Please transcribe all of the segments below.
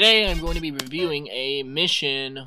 Today I'm going to be reviewing a mission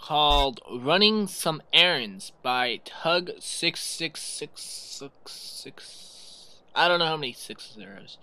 called Running Some Errands by Tug66666. I don't know how many sixes there is.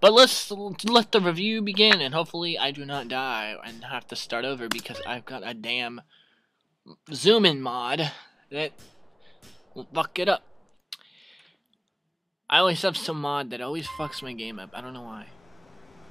But let's let the review begin and hopefully I do not die and have to start over because I've got a damn zoom in mod that will fuck it up. I always have some mod that always fucks my game up. I don't know why.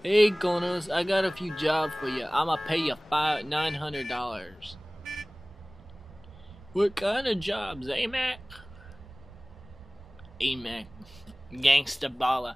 Hey Gunners, I got a few jobs for you. I'ma pay you five nine hundred dollars. What kind of jobs, eh, AMAC? AMAC. Gangsta baller.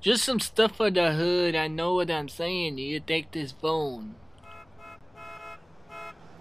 Just some stuff for the hood. I know what I'm saying. You take this phone.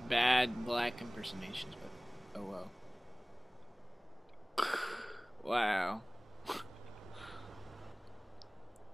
Bad black impersonations, but oh well. wow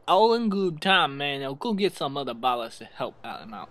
all in good time, man. I'll go get some other ballers to help out him out.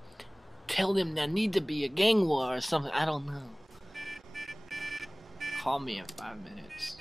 Tell them there need to be a gang war or something. I don't know. Call me in five minutes.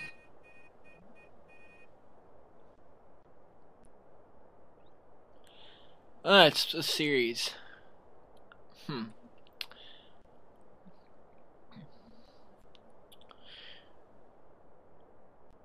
Uh, it's a series. Hmm.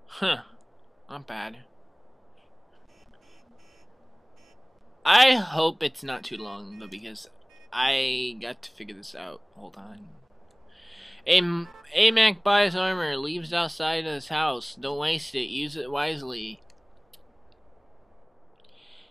Huh. Not bad. I hope it's not too long, but because I got to figure this out. Hold on. A AMAC buys armor, leaves outside of his house. Don't waste it. Use it wisely.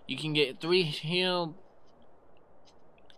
You can get three heal.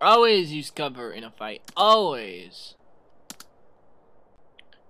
Always use cover in a fight. Always.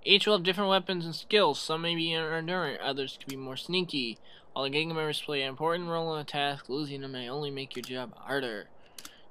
Each will have different weapons and skills. Some may be endurant, others could be more sneaky. While the gang members play an important role in the task, losing them may only make your job harder.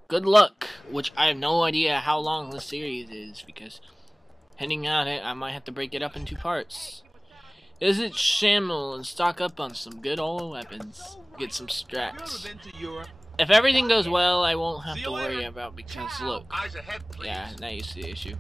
Good luck, which I have no idea how long this series is, because heading on it, I might have to break it up into parts. Visit Shamble and stock up on some good old weapons. Get some strats. If everything goes well, I won't have to worry about because look. Yeah, now you see the issue.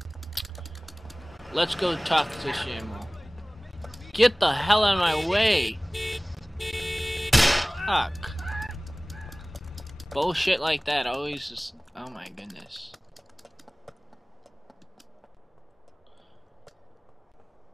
Let's go talk to Shamble. Get the hell out of my way! Fuck. Bullshit like that always just... Oh my goodness.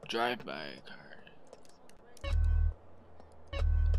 Drive-by card.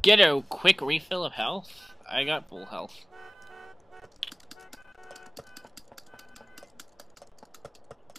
Get a quick refill of health? I got full health.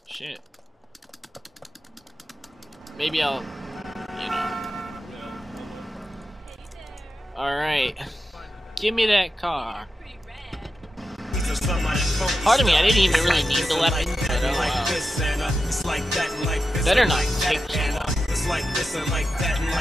Shit. Maybe I'll, Alright. Give me that car. Pardon me, I didn't even really need the weapon, but oh. Better not take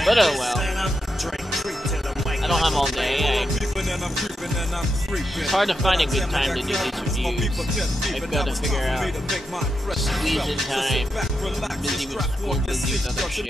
But oh well. I don't have all day. I, it's hard to find a good time to do these reviews. I've got to figure out squeeze in time. busy with school, busy with other shit.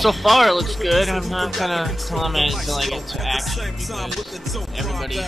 So far, it looks good. I'm not gonna comment until I get to action because everybody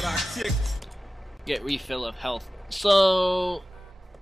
get refill of health. So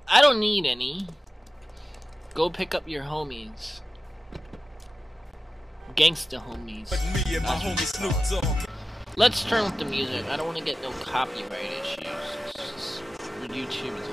I don't need any. Go pick up your homies gangsta homies. Let's turn with the music. I don't want to get no copyright issues. YouTube is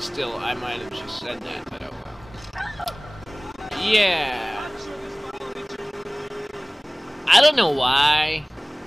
Still, I might have just said that, but oh well. Yeah. I don't know why,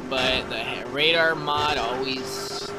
but the radar mod always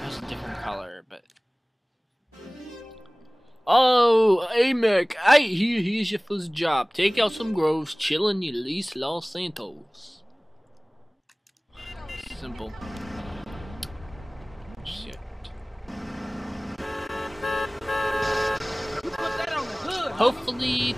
has a different color, but Oh, AMAC, I hear here's your first job. Take out some groves, chill in lease Los Santos. Simple. Shit. Hopefully,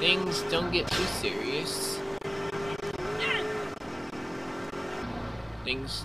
things don't get too serious. Things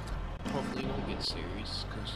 hopefully won't get serious, because...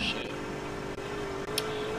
Shit.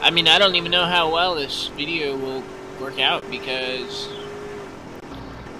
I mean, I don't even know how well this video will work out because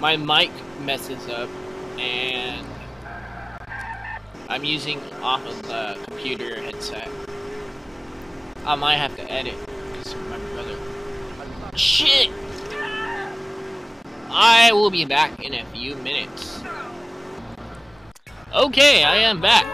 my mic messes up and I'm using off of the computer headset. I might have to edit. Shit! I will be back in a few minutes. Okay, I am back.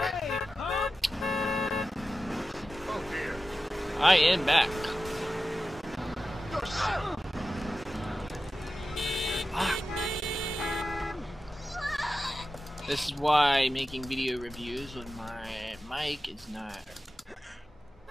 I am back. Ah. This is why making video reviews with my mic is not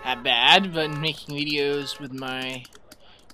that bad, but making videos with my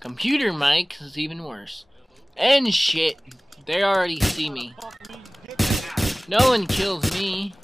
computer mic is even worse. And shit, they already see me. No one kills me.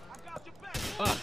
Fuck.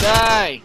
Die!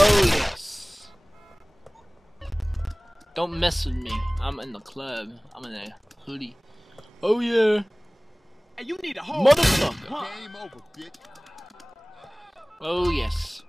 Oh yes. Don't mess with me. I'm in the club. I'm in a hoodie. Oh yeah. Hey, you need a whole Motherfucker. Game over, bitch. Oh yes.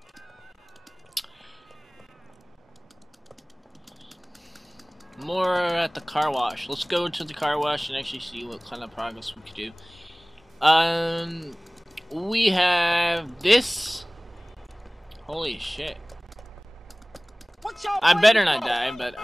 More at the car wash. Let's go to the car wash and actually see what kind of progress we could do. Um, we have this. Holy shit. I better not die, but...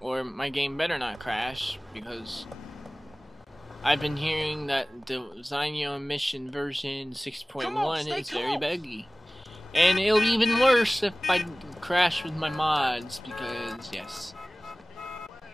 Or my game better not crash, because... I've been hearing that the Zinio mission version Come on, 6.1 is very buggy. And it'll be even worse if I crash with my mods, because, yes.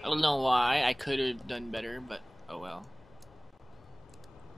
I don't know why, I could have done better, but oh well.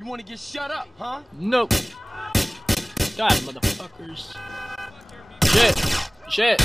You want to get shut up, huh? Nope! God, motherfuckers. Shit! Shit!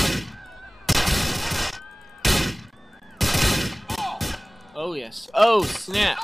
Oh yes. Oh snap!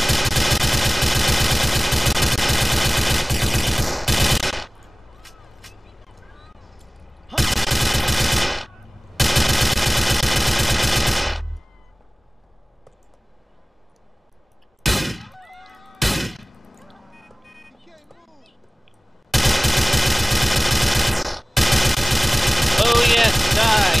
Oh yes, die!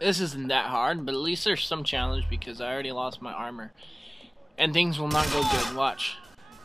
This isn't that hard, but at least there's some challenge because I already lost my armor. And things will not go good, watch.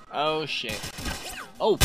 Oh shit. Oh.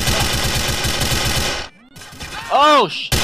Oh shit.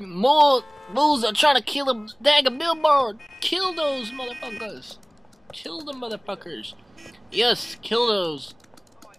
More bulls are trying to kill a dagger billboard. Kill those motherfuckers. Kill the motherfuckers. Yes, kill those.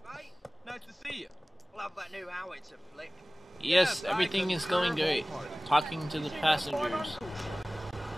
Hi, mate. Nice to see you. Love that new howitzer flick. Yes, Yeah, everything is going great. Talking to the passengers.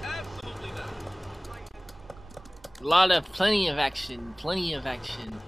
Absolutely not. A lot of, plenty of action. Plenty of action.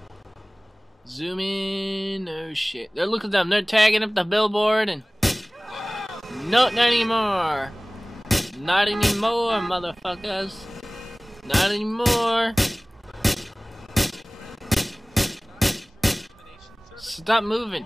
Zoom in. Oh shit. They're looking at them. They're tagging up the billboard and. Not anymore. Not anymore, motherfuckers. Not anymore. Stop moving.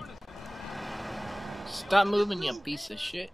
Stop moving, you piece of shit.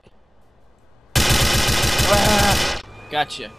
Gotcha.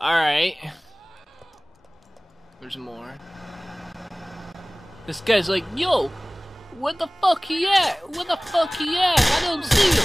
Alright. There's more. This guy's like, yo, where the fuck he at? Where the fuck he at? I don't see him.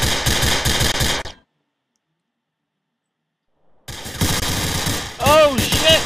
Oh shit!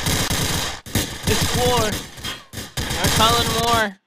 It's war. They're calling war.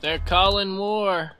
They're calling war.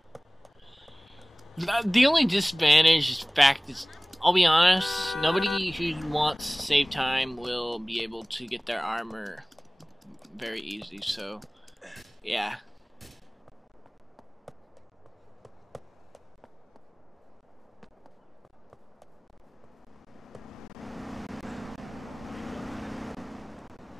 The only disadvantage is fact is, I'll be honest, nobody who wants to save time will be able to get their armor very easy, so, yeah.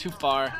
Too far.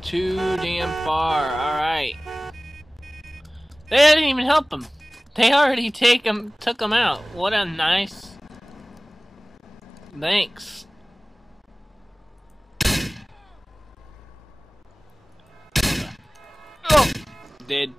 Too damn far, alright. They didn't even help him. They already take him, took him out. What a nice. Thanks. Oh, did.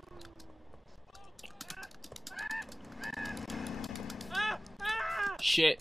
Shit.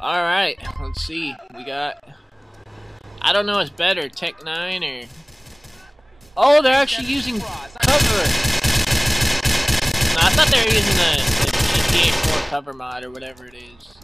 Alright, let's see. We got... I don't know what's better, Tec-9 or... Oh, they're actually using cover! No, I thought they were using the, the GTA 4 cover mod or whatever it is.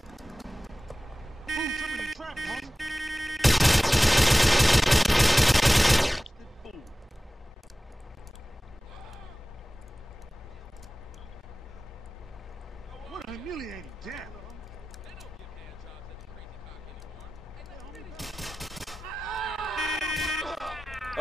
What a humiliating death.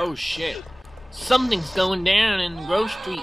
Oh shit. Something's going down in Grove Street.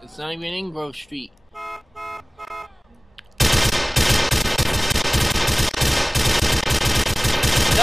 It's not even in Grove Street. No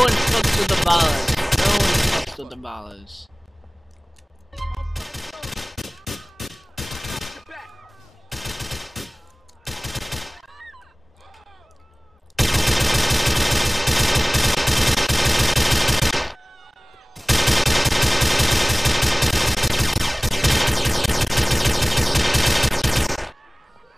one fucks with the ballers. No one fucks with the ballers.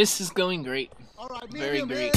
This is going great. All right, Very great.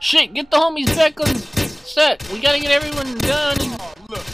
Shit, get the homies back on set. We gotta get everyone done. Oh, look.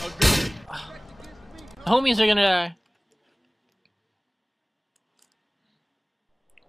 Homies are gonna die.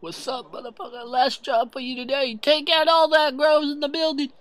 What's up, motherfucker? Last job for you today. Take out all that grows in the building.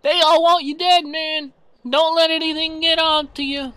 They all want you dead, man. Don't let anything get on to you.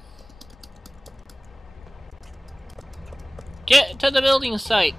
Get to the building site.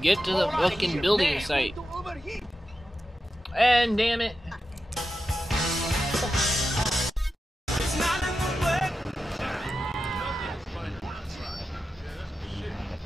Get to the fucking building site. And damn it.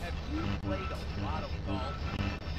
Have you played a lot of golf?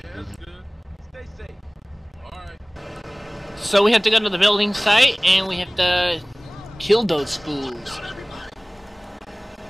Yeah, that's good. Stay safe. Alright. So we have to go to the building site and we have to kill those fools.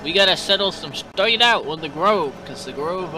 We gotta settle some straight out with the Grove, because the Grove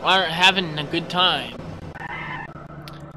aren't having a good time.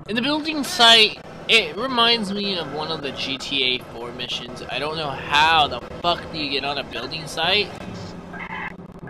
In the building site, it reminds me of one of the GTA 4 missions. I don't know how the fuck do you get on a building site,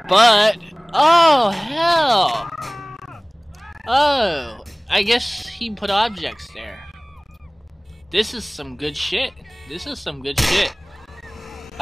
but oh hell! Oh, I guess he put objects there. This is some good shit. This is some good shit.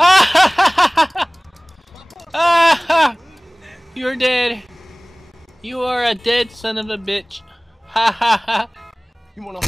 Ah! ah! You're dead. You are a dead son of a bitch. Ha ha ha. You wanna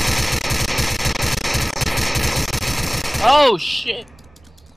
Oh shit.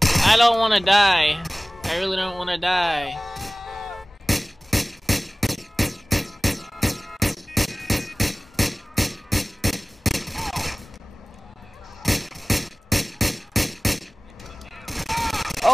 I don't want to die. I really don't want to die.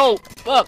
Oh, fuck.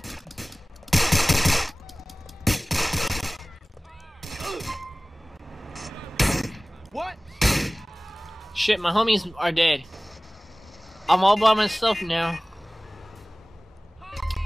What? Shit, my homies are dead. I'm all by myself now.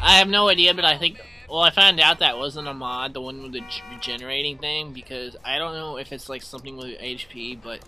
I have no idea, but I think. Well, I found out that wasn't a mod, the one with the regenerating thing, because I don't know if it's like something with HP, but.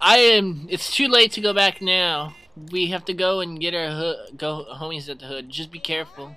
I am. It's too late to go back now. We have to go and get our hood, go homies at the hood. Just be careful.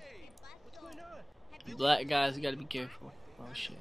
Black guys gotta be careful. Oh shit.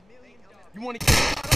You wanna get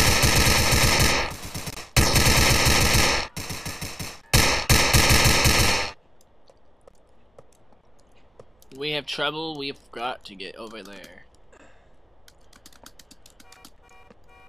We have trouble. We have got to get over there.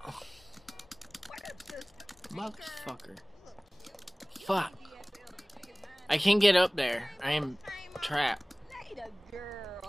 Motherfucker. Fuck. I can't get up there. I am trapped.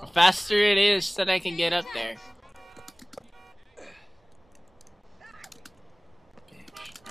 The faster it is that I can get up there.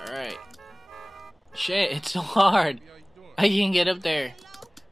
Alright. Shit, it's so hard. I can't get up there.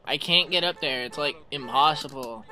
I can't get up there. It's like impossible.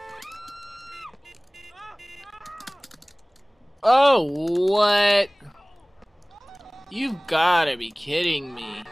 Oh, what? You've gotta be kidding me.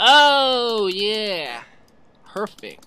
Oh, yeah. Perfect.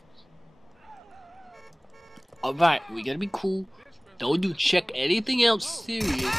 Alright, we gotta be cool. Don't you check anything else serious.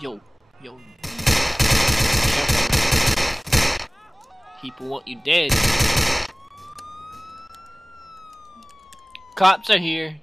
Yo, yo. People want you dead. Cops are here.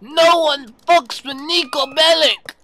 No one fucks with Niko Bellic!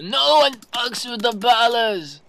No one fucks with the ballers!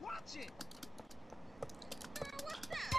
Watch it!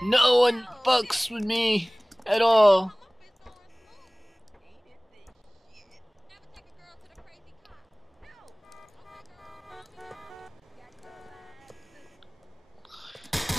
No one fucks with me at all.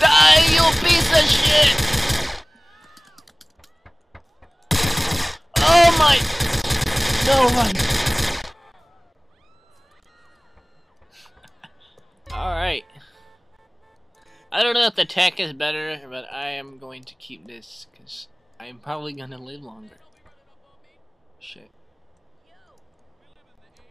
Die, you piece of shit! Oh my! No one. The tech is better, but I am going to keep this because I am probably gonna live longer. Shit.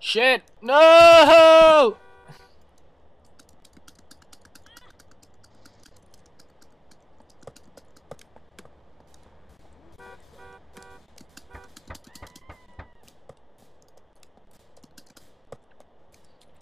Shit! No!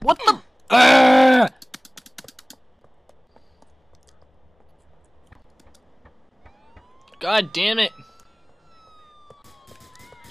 What the? Arrgh! Damn it!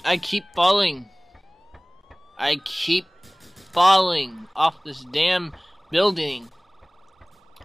I keep falling. I keep falling off this damn building.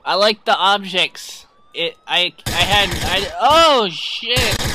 I like the objects. It. I. I had. I. Oh shit!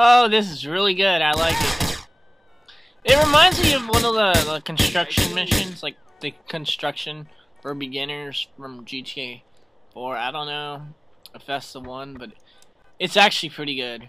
Oh, this is really good. I like it. It reminds me of one of the, the construction missions, like the construction for beginners from GTA 4. I don't know if that's the one, but it's actually pretty good.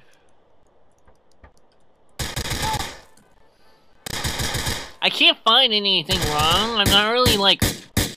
I can't find anything wrong. I'm not really like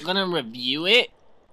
gonna review it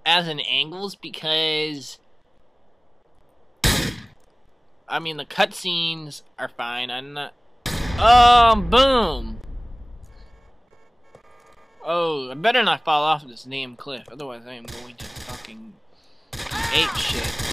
as an angles because I mean, the cutscenes are fine. I'm not. Oh, boom! Oh, I better not fall off this damn cliff, otherwise I am going to fucking ape shit.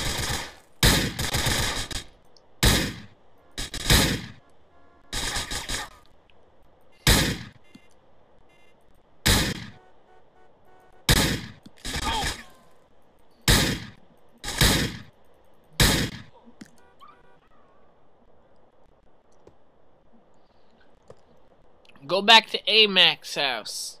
Go back to Amax house.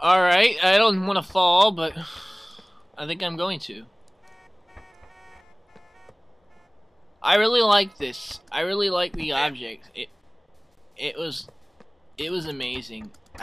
Alright, I don't want to fall, but I think I'm going to. I really like this. I really like the object. It it was it was amazing.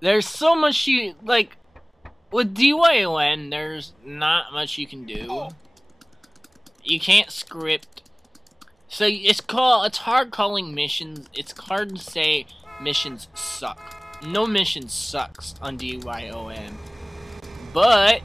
There's so much you like with DYOM, there's not much you can do. You can't script. So it's called it's hard calling missions. It's hard to say missions suck. No mission sucks on DYOM. But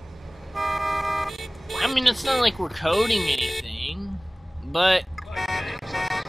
I mean it's not like we're coding anything. But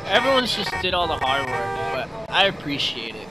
everyone's just did all the hard work, but I appreciate it.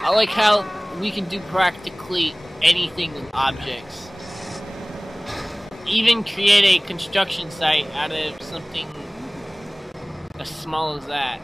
I like how we can do practically anything with objects. Even create a construction site out of something as small as that.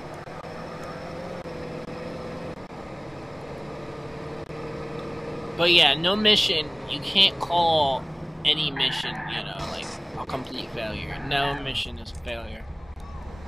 But yeah, no mission, you can't call any mission, you know, like a complete failure. No mission is failure.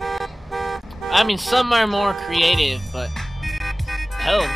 I mean, some are more creative, but hell,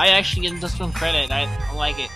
I actually give this one credit. I, I like it.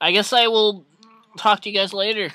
I guess I will talk to you guys later.